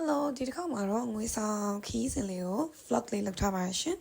Hello ဒီတစ်ခါမှာတော့ငွေဆောင်ခီးစဉ်လေးကို vlog လေးလုပ်ထားပါရရှင်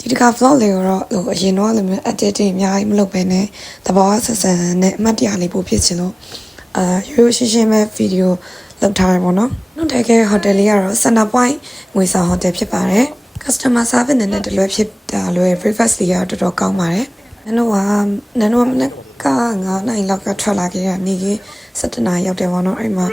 ဒီတစ်ခါ vlog လေးကိုတော့ဟိုအရင်တော့လိုမျိုး editing အများကြီးမလုပ်ဘဲနဲ့သဘောဆက်ဆံနဲ့အမှတ်တရလေးပို့ဖြစ်ချင်လို့အာရိုးရိုးရှင်းရှင်းပဲဗီဒီယိုလုပ်ထားရပါတော့။နောက်တကယ်ဟိုတယ်လေးကတော့ Center Point ငွေဆောင်ဟိုတယ်ဖြစ်ပါတယ်။ customer service နဲ့တလွဲဖြစ်တာလွဲ breakfast လေးကတော်တော်ကောင်းပါတယ်။နင်တို့ကနင်တို့ကမနေ့က9နိုင်လောက်ကထွက်လာခဲ့ရနေကြီး7နာရီရောက်တယ်ပေါ့နော်အဲ့မှာ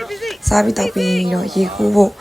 စားပြီးတောက်ပြီးတော့ရေကူးဖို့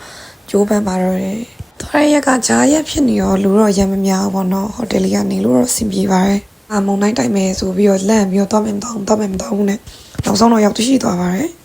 ကြိုးပမ်းပါတော့တယ်။တော်ရရက်ကဂျားရက်ဖြစ်နေရောလူတော့ရမ်းမများဘူးပေါ့နော်ဟိုတယ်လေးကနေလို့တော့အဆင်ပြေပါတယ်။အမုံတိုင်းတိုင်မယ်ဆိုပြီးတော့လန့်ပြီးတော့တော့မယ်မတော့တော့မယ်မတော့ဘူးနဲ့နောက်ဆုံးတော့ရောက်သိရှိသွားပါတယ်။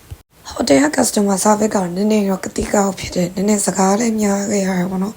ဟိုတယ်က customer service ကနည်းနည်းတော့ကတိကောက်ဖြစ်တယ်နည်းနည်းစကားလည်းများခဲ့ရတာပေါ့နော်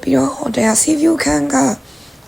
ပြီးတော့ဟိုတယ်က sea view ခန်းက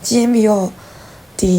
ကျင်းပြီးတော့ဒီ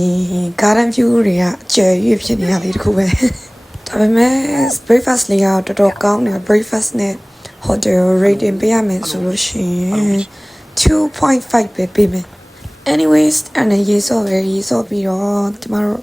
garden view တွေကအကျယ်ရွဖြစ်နေရလေးတခုပဲ ဒါပေမဲ့ breakfast လေးကတော်တော်ကောင်းတယ် breakfast နဲ့ hotel rating ပေးရမယ်ဆိုလို့ရှိရင်2.5ပဲပေးမယ် anyways အနေရေးစောပဲရေးစောပြီးတော့ကျမတို့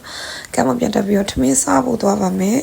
ကမ္ဘာပြန်တက်ပြီးတော့ထမင်းစားဖို့သွားပါမယ်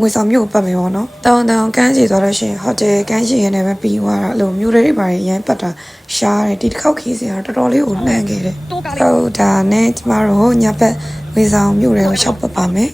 ငွေဆောင်မြို့ကိုပတ်မယ်ပေါ့နော်တောင်းတောင်းကန်းချီသွားလို့ရှိရင်ဟိုတယ်ကန်းချီရနေပဲပြီးသွားတာအဲ့လိုမြို့တွေပါရရန်ပတ်တာရှားတယ်ဒီတစ်ခေါက်ခီးစရာတော်တော်လေးကိုနှံ့ခဲ့တယ်ဟုတ်ဒါနဲ့ကျမတို့ညဘက်ငွေဆောင်မြို့တွေကိုရှောက်ပတ်ပါမယ်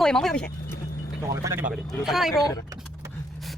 ကိုယ်မောင်းပြပြရှင် Hi bro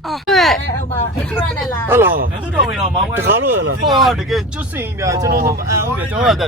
အာဟုတ်ဟုတ်လားသူတော်ဝင်တော့မောင်းတခါလို့ရလားဟောတကယ်ကျွတ်စင်ပြကျွန်တော်တို့မအံ့ဟုတ်ပြကျွန်တော်က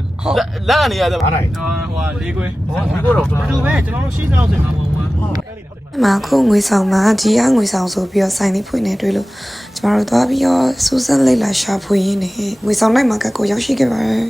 လက်အနေရတယ်အားနိုင်ဟိုလေးကွင်းဟောဒီကတော့တူပဲကျွန်တော်တို့ရှိအောင်စင်မှာပေါ့ကွာဒီ မှာခုငွေဆောင်မှာဒီအငွေဆောင်ဆိုပြီးတော့ဆိုင်လေးဖွင့်နေတွေ့လို့ကျမတို့သွားပြီးတော့စူးစမ်းလိုက်လာရှာဖွေရင်းနေငွေဆောင်နိုင်မှာကကိုရောက်ရှိခဲ့ပါတယ်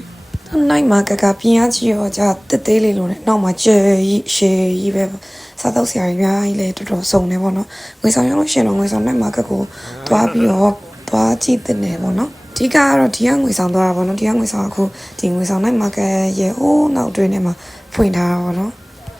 သူနိုင်မှာကကပြင်းအားကြီးရောကြာတက်သေးလေးလို့နဲ့နောက်မှာကျဲကြီးရှည်ကြီးပဲပေါ့စားတော့ဆရာကြီးများကြီးလည်းတော်တော်စုံနေပေါ့နော်ငွေဆောင်ရောက်လို့ရှင်တော့ငွေဆောင်နိုင်မှာကကိုသွားပြီးတော့သွားကြည့်တဲ့နေပေါ့နော်ဒီကကတော့ဒီကငွေဆောင်သွားတာပေါ့နော်ဒီကငွေဆောင်အခုဒီငွေဆောင်နိုင်မှာကရေဟိုးနောက်တွင်းထဲမှာဖွင့်ထားတာပေါ့နော်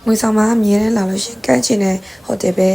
ငွေဆောင်မှာအမြဲတမ်းလာလို့ရှိရင်ကန့်ချင်တဲ့ဟိုတယ်ပဲ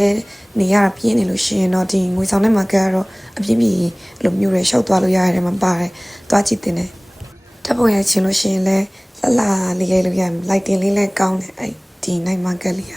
နေရတာပြင်းနေလို့ရှိရင်တော့ဒီငွေဆောင်ထဲမှာကတော့အပြင်းပြင်းလိုမျိုးတွေရှောက်သွားလို့ရရတယ်မှာပါတယ်။သွားကြည့်တင်တယ်။တပ်ပုံရိုက်ချင်လို့ရှိရင်လည်းလှလှလေးရိုက်လို့ရမယ်။လိုက်တင်လေးလည်းကောင်းတယ်အဲ့ဒီနိုင်မာကက်လေးက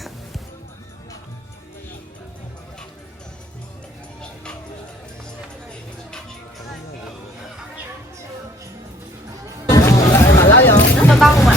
ဘာ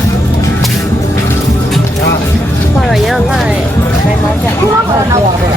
ဘယ်မှာပြခုမှတော့တော့အဲ့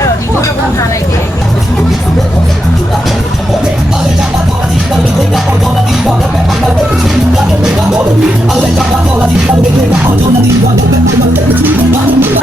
တော့ဒီကိုတော့ထားလိုက်တယ်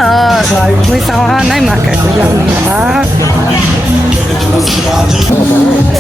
အာငွေဆောင်ဟာနိုင်မာကက်ကိုရောက်နေတာပါ။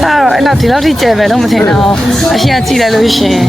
စားတော့အဲ့လောက်ဒီလောက်ထိကျယ်ပဲလို့မထင်တော့အရှင်ကကြည့်လိုက်လို့ရှိရင်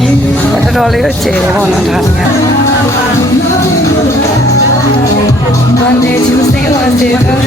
တော်တော်လေးတော့ကျယ်တယ်ပေါ့နော်ဒါက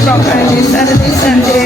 Wednesday, Thursday, Friday, Saturday, Sunday.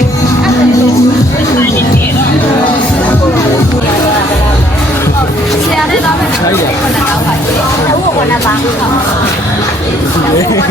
ဆရာလေးတော့ပဲဟုတ်တယ်ဟုတ်တယ်တော့ပါဘူးဝင်လာပါဟု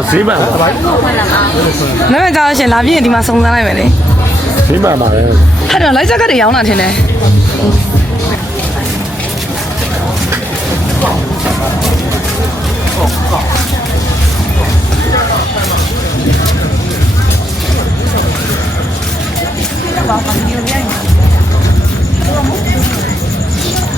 တ်ဈေးမှန်ပါဗျာဝင်လာပါနောက်မှကြောက်ရှင်လာပြည့်ရင်ဒီမှာစုံစမ်းလိုက်မယ်လေဈေးမှန်ပါပဲအဲ့တော့လိုက်ချက်ကတည်းရောင်းတာထင်တယ်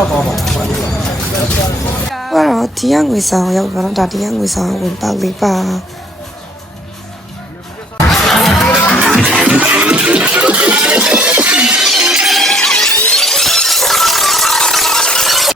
ကတော့ဒီကငွေဆောင်ရောက်ပါတော့ဒါဒီကငွေဆောင်ဝင်ပေါက်လေးပါ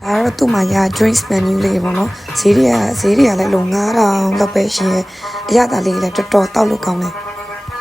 အဲတော့သူ့မှာရ drinks menu လေးပေါ့နော်ဈေးတွေကဈေးတွေကလည်းလုံ9000လောက်ပဲရှိရဲ့အရသာလေးလည်းတော်တော်တောက်လို့ကောင်းတယ်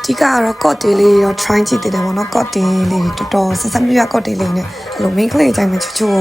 ဒီကတော့ cocktail လေးတော့ try ကြည့်တယ်ပေါ့နော် cocktail လေးတော်တော်ဆက်ဆက်မြတ် cocktail လေးနဲ့အဲ့လို main ကလေးအတိုင်းမှာချိုချို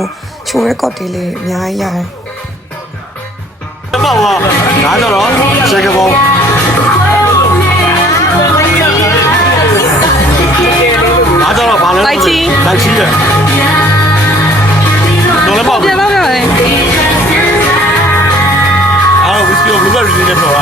ချိုရဲ cocktail လေးအများကြီးရတယ်တမောကငါကြတော့ရှက်ကဘောငါကြတော့ဘာလဲလိုက်ချီလိုက်ချီတယ်တော့လည်းပေါ့ပြန်ပါမယ်အားဝီစကီကိုဘယ်လိုရင်းနေတော့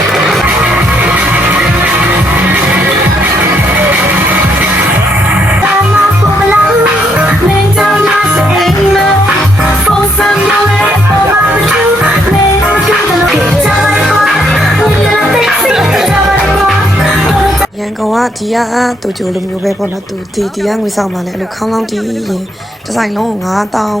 ဒီကတူဂျိုလိုမျိုးပဲပေါ့နော်သူဒီဒီကငွေဆောင်မှလည်းအဲ့လိုခေါင်းလောင်းတီးရင်ဒီဇိုင်လုံးကို9000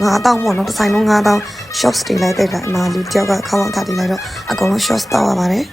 9000ပေါ့နော်ဒီဇိုင်လုံး9000 shops တွေလိုက်တဲ့တာအမလူတယောက်ကခေါင်းလောင်းထားတီးလိုက်တော့အကုန်လုံး shots တောက်ရပါတယ်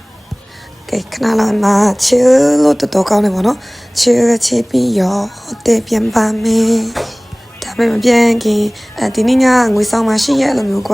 ကဲခဏလာမှာချီလို့တော်တော်ကောင်းနေပါတော့ချီချီပြီးရောဟိုတယ်ပြန်ပါမယ်ဒါပေမဲ့မပြန်ခင်အဲဒီနေ့ညငွေဆောင်မှရှိရဲ့အဲ့လိုမျိုးက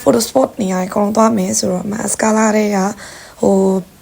photo spot နေရာကိုအကုန်လုံးသွားမယ်ဆိုတော့မစကာလာတွေကဟို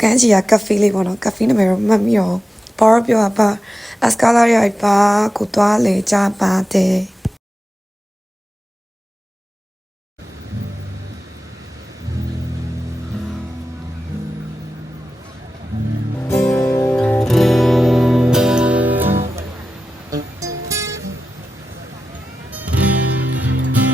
ကန်းချီကကဖေးလေးပေါ့နော်ကဖေးနာမည်တော့မှတ်မိရောဘာပြောပါအစကာလာတွေပါကိုသွားလေကြပါတယ်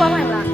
သွားနိုင်လား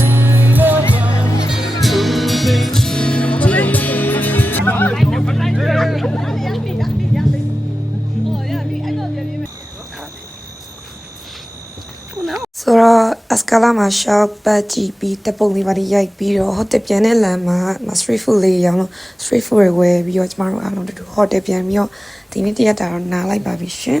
ဆိုတော့အစကာလာမှာရှောက်ပတ်ကြည့်ပြီးတပုံလေးပါရိုက်ပြီးတော့ဟိုတယ်ပြန်တဲ့လမ်းမှာမ street food လေးရောင်းလို့ street food တွေဝယ်ပြီးတော့ကျမတို့အားလုံးတူတူဟိုတယ်ပြန်ပြီးတော့ဒီနေ့တရက်တာတော့နားလိုက်ပါပြီရှင်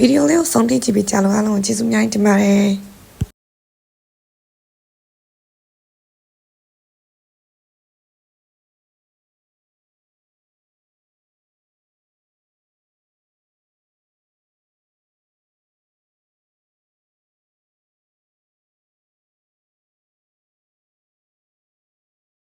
ဗီဒီယိုလေးကိုဆုံးထိကြည့်ပြီးကြားလို့အားလုံးကိုကျေးဇူးအများကြီးတင်ပါတယ်